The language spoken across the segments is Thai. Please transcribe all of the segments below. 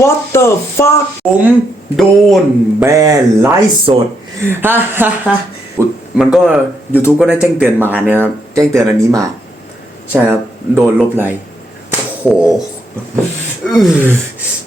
What the fuck ผมโดนแบนไลฟ์สดฮ่าฮ่าฮ่ามันก็ YouTube ก็ได้แจ้งเตือนมาเนี่ยครับแจ้งเตือนอันนี้มา ใช่ครับ โดนลบไลค์โอ้โห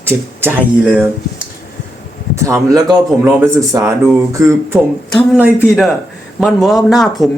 เจ็บใจเลยทำแล้วก็ผมลองไปศึกษาดูคือผมทำอะไรผิดอะ มันบอกว่าหน้าผม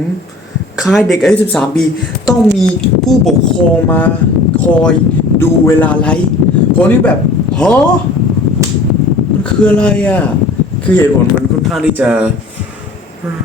คล้ายเด็กอายุ 13 ปี ต้องมีผู้ปกครองมาคอยดูเวลาไลฟ์ผมนี่แบบ ฮะมันคืออะไรอะ คือเหตุผลมันค่อนข้างที่จะ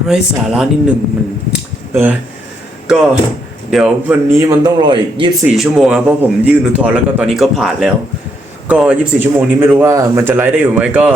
ไร้สาระนิดหนึ่งมัน เออ ก็เดี๋ยววันนี้มันต้องรออีก24ชั่วโมงครับเพราะผมยื่นอุทธรณ์แล้วก็ตอนนี้ก็ผ่านแล้ว ก็24ชั่วโมงนี้ไม่รู้ว่ามันจะไลฟ์ได้อยู่ไหมก็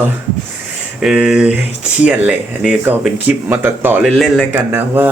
เออเครียดเลยอันนี้ก็เป็นคลิปมาตัดต่อเล่นๆแล้วกันนะว่า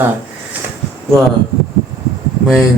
ว่าแม่ง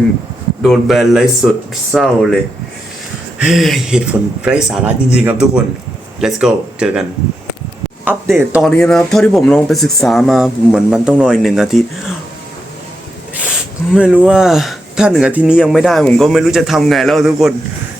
โดนแบนไลฟ์สดเศร้าเลย เฮ้ยเหตุผลไร้สาระจริงๆครับทุกคน let's go เจอกัน อัปเดตตอนนี้นะครับ เท่าที่ผมลองไปศึกษามาเหมือนมันต้องรออีกหนึ่งอาทิตย์ ไม่รู้ว่าถ้าหนึ่งอาทิตย์นี้ยังไม่ได้ผมก็ไม่รู้จะทำไงแล้วทุกคน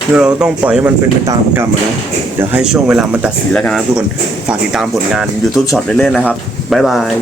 เดี๋ยวเราต้องปล่อยให้มันเป็นไปตามกรรมนะเดี๋ยวให้ช่วงเวลามันตัดสินแล้วกันนะทุกคนฝากติดตามผลงาน YouTube Short เล่นๆนะครับบ๊ายบาย